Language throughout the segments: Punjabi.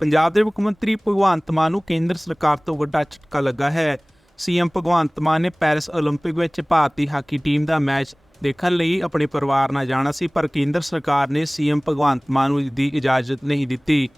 ਪੰਜਾਬ ਦੇ ਮੁੱਖ ਮੰਤਰੀ ਭਗਵੰਤ ਮਾਨ ਨੂੰ ਕੇਂਦਰ ਸਰਕਾਰ ਤੋਂ ਵੱਡਾ ਝਟਕਾ ਲੱਗਾ ਹੈ ਸੀਐਮ ਭਗਵੰਤ ਮਾਨ ਨੇ ਪੈਰਿਸ 올림픽 ਵਿੱਚ ਭਾਰਤੀ ਹਾਕੀ ਟੀਮ ਦਾ ਮੈਚ ਦੇਖਣ ਲਈ ਆਪਣੇ ਪਰਿਵਾਰ ਨਾਲ ਜਾਣਾ ਸੀ ਪਰ ਕੇਂਦਰ ਸਰਕਾਰ ਨੇ ਸੀਐਮ ਭਗਵੰਤ ਮਾਨ ਨੂੰ ਇਸ ਦੀ ਇਜਾਜ਼ਤ ਨਹੀਂ ਦਿੱਤੀ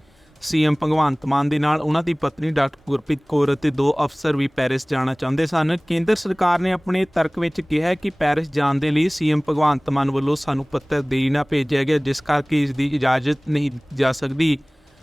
ਸੀਐਮ ਭਗਵੰਤ ਮਾਨ ਦੇ ਨਾਲ ਉਹਨਾਂ ਦੀ ਪਤਨੀ ਡਾਕਟਰ ਗੁਰਪ੍ਰੀਤ ਕੌਰ ਅਤੇ ਦੋ ਅਫਸਰ ਵੀ ਪੈਰਿਸ ਜਾਣਾ ਚਾਹੁੰਦੇ ਸਨ ਕੇਂਦਰ ਸਰਕਾਰ ਨੇ ਆਪਣੇ ਤਰਕ ਵਿੱਚ ਕਿਹਾ ਹੈ ਕਿ ਪੈਰਿਸ ਜਾਣ ਦੇ ਲਈ ਸੀਐਮ ਭਗਵੰਤ ਮਾਨ ਵੱਲੋਂ ਸਾਨੂੰ ਪੱਤਰ ਦੇਰੀ ਨਾ ਭੇਜਿਆ ਗਿਆ ਜਿਸ ਕਰਕੇ ਇਸ ਦੀ ਇਜਾਜ਼ਤ ਨਹੀਂ ਦਿੱਤੀ ਜਾ ਸਕਦੀ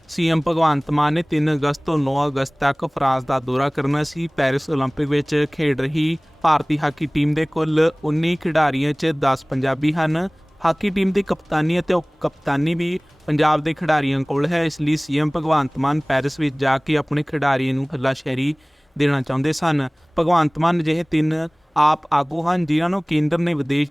ਸੀਐਮ ਭਗਵੰਤ ਮਾਨ ਨੇ 3 ਅਗਸਤ ਤੋਂ 9 ਅਗਸਤ ਤੱਕ ਫਰਾਂਸ ਦਾ ਦੌਰਾ ਕਰਨਾ ਸੀ ਪੈਰਿਸ 올림픽 ਵਿੱਚ ਖੇਡ ਰਹੀ ਭਾਰਤੀ ਹਾਕੀ ਟੀਮ ਦੇ ਕੁੱਲ 19 ਖਿਡਾਰੀਆਂ 'ਚ 10 ਪੰਜਾਬੀ ਹਨ ਹਾਕੀ ਟੀਮ ਦੀ ਕਪਤਾਨੀ ਅਤੇ ਉਪ ਕਪਤਾਨੀ ਵੀ ਪੰਜਾਬ ਦੇ ਖਿਡਾਰੀਆਂ ਕੋਲ ਹੈ ਇਸ ਲਈ ਸੀਐਮ ਭਗਵੰਤ ਮਾਨ ਪੈਰਿਸ ਵਿੱਚ ਜਾ ਕੇ ਆਪਣੇ ਖਿਡਾਰੀਆਂ ਨੂੰ ਹੱਲਾਸ਼ੇਰੀ ਦੇਣਾ ਚਾਹੁੰਦੇ ਸਨ ਭਗਵੰਤ ਮਾਨ ਜਿਹੇ ਤਿੰਨ ਆਪ ਆਗੂ ਹਨ ਜਿਨ੍ਹਾਂ ਨੂੰ ਕੇਂਦਰ ਨੇ ਵਿਦੇਸ਼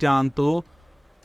ਜਾਣ ਤੋਂ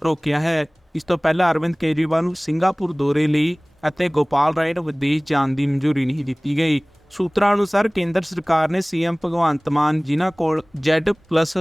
ਰੋਕਿਆ ਹੈ ਇਸ ਤੋਂ ਪਹਿਲਾਂ ਅਰਵਿੰਦ ਕੇਜਰੀਵਾਲ ਨੂੰ ਸਿੰਗਾਪੁਰ ਦੌਰੇ ਲਈ ਅਤੇ ਗੋਪਾਲ ਰਾਏ ਨੂੰ ਵਿਦੇਸ਼ ਜਾਣ ਦੀ ਮਨਜ਼ੂਰੀ ਨਹੀਂ ਦਿੱਤੀ ਗਈ। ਸੂਤਰਾਂ ਅਨੁਸਾਰ ਕੇਂਦਰ ਸਰਕਾਰ ਨੇ ਸੀਐਮ ਭਗਵੰਤ ਮਾਨ ਜਿਨ੍ਹਾਂ ਕੋਲ Z+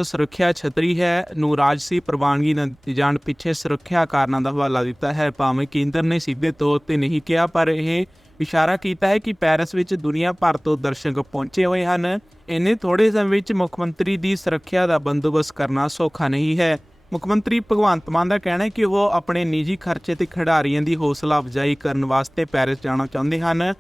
ਸੁਰੱਖਿਆ ਛਤਰੀ ਹੈ ਨੂੰ ਰਾਜਸੀ ਪ੍ਰਵਾਨਗੀ ਨਾ ਦਿੱਤੀ ਜਾਣ ਪਿੱਛੇ ਸੁਰੱਖਿਆ ਕਾਰਨਾਂ ਦਾ ਹਵਾਲਾ ਦਿੱਤਾ ਹੈ। ਭਾਵੇਂ ਕੇਂਦਰ ਨੇ ਸਿੱਧੇ ਤੌਰ ਤੇ ਨਹੀਂ ਕਿਹਾ, ਪਰ ਇਹ ਇਸ਼ਾਰਾ ਕੀਤਾ ਹੈ ਕਿ ਪੈਰਿਸ ਵਿੱਚ ਦੁਨੀਆ ਭਰ ਤੋਂ ਦਰਸ਼ਕ ਪਹੁੰਚੇ ਹੋਏ ਹਨ। ਇੰਨੇ ਥੋੜੇ ਸਮੇਂ ਵਿੱਚ ਮੁੱਖ ਮੰਤਰੀ ਦੀ ਸੁਰੱਖਿਆ ਦਾ ਬੰਦੋਬਸਤ ਕਰਨਾ ਸੌਖਾ ਨਹੀਂ ਹੈ। ਮੁੱਖ ਮੰਤਰੀ ਭਗਵੰਤ ਮਾਨ ਦਾ ਕਹਿਣਾ ਹੈ ਕਿ ਉਹ ਆਪਣੇ ਨਿੱਜੀ ਖਰਚੇ ਤੇ ਖਿਡਾਰੀਆਂ ਦੀ ਹੌਸਲਾ ਅਫਜ਼ਾਈ ਕਰਨ ਵਾਸਤੇ ਪੈਰਿਸ ਜਾਣਾ ਚਾਹੁੰਦੇ ਹਨ।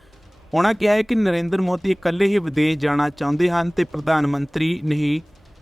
ਉਹਨਾਂ ਕਿਹਾ ਹੈ ਕਿ ਨਰਿੰਦਰ ਮੋਦੀ ਇਕੱਲੇ ਹੀ ਵਿਦੇਸ਼ ਜਾਣਾ ਚਾਹੁੰਦੇ ਹਨ ਤੇ ਪ੍ਰਧਾਨ ਮੰਤਰੀ ਨਹੀਂ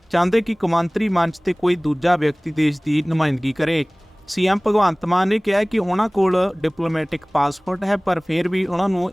ਚਾਹੁੰਦੇ ਕਿ ਕੌਮਾਂਤਰੀ ਮੰਚ ਤੇ ਕੋਈ ਦੂਜਾ ਵਿਅਕਤੀ ਦੇਸ਼ ਦੀ ਨੁਮਾਇੰਦਗੀ ਕਰੇ। ਸੀਐਮ ਭਗਵੰਤ ਮਾਨ ਨੇ ਕਿਹਾ ਕਿ ਉਹਨਾਂ ਕੋਲ ਡਿਪਲੋਮੈਟਿਕ ਪਾਸਪੋਰਟ ਹੈ, ਪਰ ਫਿਰ ਵੀ ਉਹਨਾਂ ਨੂੰ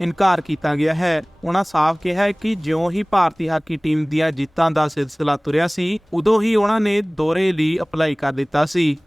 ਇਨਕਾਰ ਕੀਤਾ ਗਿਆ ਹੈ। ਉਹਨਾਂ ਸਾਫ਼ ਕਿਹਾ ਕਿ ਜਿਉਂ ਹੀ ਭਾਰਤੀ ਹਾਕੀ ਟੀਮ ਦੀਆਂ ਜਿੱਤਾਂ ਦਾ ਸਿਲਸਿਲਾ ਤੁਰਿਆ ਸੀ, ਉਦੋਂ ਹੀ ਉਹਨਾਂ ਨੇ ਦੌਰੇ ਲਈ ਅਪਲਾਈ ਕਰ ਦਿੱਤਾ ਸੀ।